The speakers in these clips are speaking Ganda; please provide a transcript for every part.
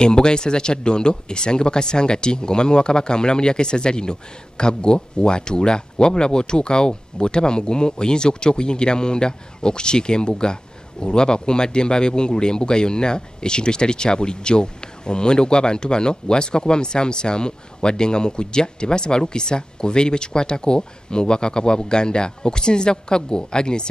embuga y'essaza kyaddondo esangibwa kasangati ng'omwami wa kabaka amulamulirako essaza lino kaggo waatuula wabula bw'otuukawo bw'otaba mugumu oyinza okutya okuyingira munda okukiika embuga. Olw'abakuumaddembe abeebungulula embuga yonna ekintu ekitali kya bulijjo omuwendo gw'abantu bano gwasukka kuba musaamusaamu wadde nga mu kujja tebaasaba lukisa kuva eri bwekikwatako mu bubakaka bwa buganda. Okusinziira ku kaggo agnes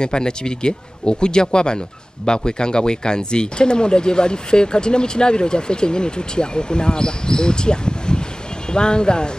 empanda kibirige okujja kwa bano bakwekanga bwekanzi. Ate ne munda gye bali ffe kati ne mu kinaabiro kyaffe kyennyini tutya okunaaba? Otya? Kubanga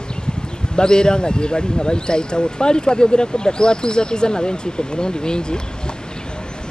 babeera nga gye bali nga bayitayitawo twali twabyogerako dda twatuuzatuuza nabo enkiiko emirundi mingi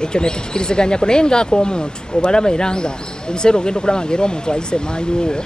ekyo netukikiriziganyako naye ngaak'omuntu obalaba era nga ebiseera ogenda okulaba nga era omuntu ayise manjuwo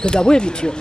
twegabwe bityo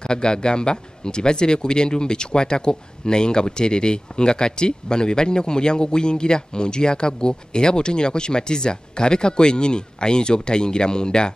kagga agamba nti bazze beekubira endulu bekikwatako naye nga buteerere. Nga kati bano be balina ku mulyango oguyingira mu nju ya kaggo era bw'otonyolako kimatiza kaabe kaggo yennyini ayinza obutayingira munda.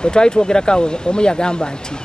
Bwe twali twogerako awo omu yagamba nti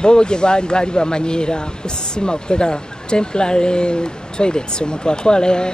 bo gye baali baali bamanyiira kusima kega temporary toilets omuntu atwala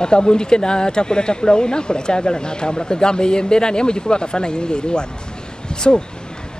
akagundike natakulatakulawo nakola kyagala natambula. Kegamba eyo embeera naye mugikuba akafaananyi ngaeri wano. So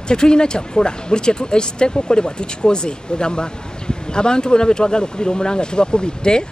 tetulina kyakukola buli ekiteeka okukolebwa tukikoze. Wegamba abantu bonna betwagala okubira omulanga tubakubidde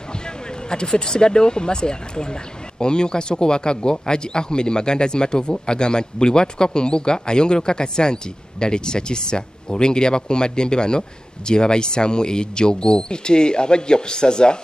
ati ffe tusigaddewo ku maaso ya katonda. Omumyuka soko wa kaggo haji ahmed magandazi matovu agamba nti buli bwatuuka ku mbuga ayongera okukakasa nti ddala ekisa kissa. Olw'engeri abakuumaddembe bano gye babayisaamu ey'ejjoogo ite abajja ku ssaza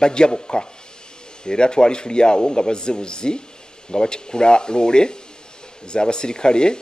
bajja bokka era twali tuli awo nga bazze buzzi nga batikkula loole z'abasirikale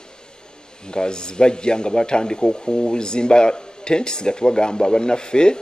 nga bajja nga batandika okuzimba tents nga tubagamba bannaffe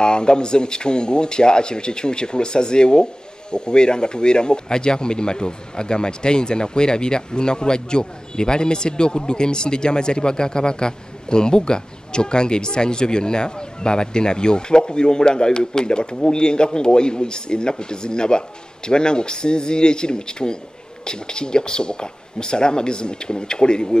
nga muze mu kitundu nti aa kino kyekitundu kyetulosazeewo okubeera nga tubeeramu. Aji ahmed matovu agamba nti tayinza nakwerabira lunaku lwa jjo lwe balemeseddwa okudduka emisinde gy'amazaalibwa ga kabaka ku mbuga kyokka ng'ebisaanyizo byonna babadde nabyo. Tubakubira omulanga abe bekwenda batubuulirengako nga wayirwa ennaku tezinnaba. Tibannanga okusinziira ekiri mu kitundu kino tekijja kusoboka. Musale amagezi mukikono mukikolere bwe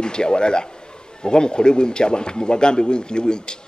muti awalala. Oba mukole bwe muti abantu mubagambe bwe muti ne bwe muti.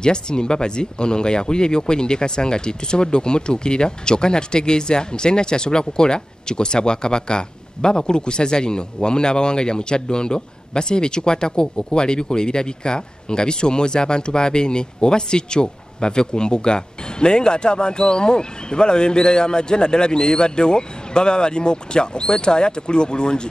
Justin mbabazi ono nga yakulira ebyokwerinda ekasanga nti tusobodde okumutuukirira kyokka natutegeeza nti talina kyasobola kukola kikosa bwakabaka. Baabakulu ku ssaza lino wamu n'abawangalira mu kyaddondo basabye bekikwatako okuwala ebikolwa ebirabika nga bisoomooza abantu ba beene oba si kyo bave ku mbuga. Naye ng'ate abantu abamu bwe balaba embeera y'amagye naddala bino ebibaddewo baba balimu okutya okwetaaya tekuliwo bulungi.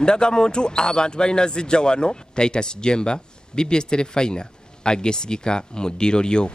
Ndaga muntu abantu balina zijja wano. Titus jemba bbs telefina agesigika mu ddiiro lyo